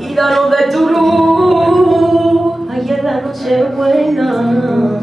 y luz de tu luz ayer la noche buena.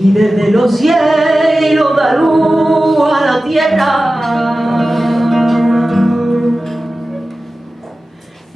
Y desde los cielos da luz a la tierra.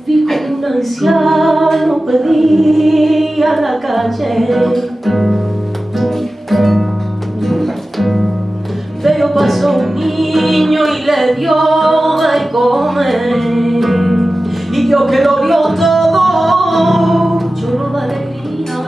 Vi como un anciano pedía la calle y le dio de comer. Y Dios que lo vio todo lloró de alegría.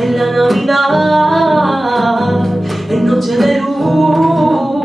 En la Navidad en noche de luz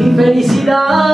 y felicidad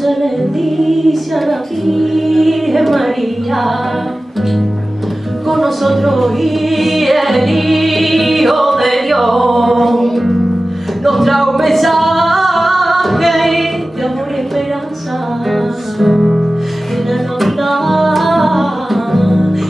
se le dice a la Virgen María, con nosotros y el Hijo de Dios. Nos trae un mensaje de amor y esperanza. En la Navidad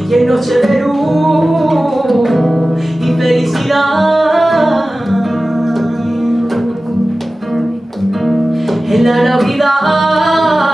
y en noche de luz en la Navidad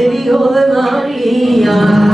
el Hijo de María.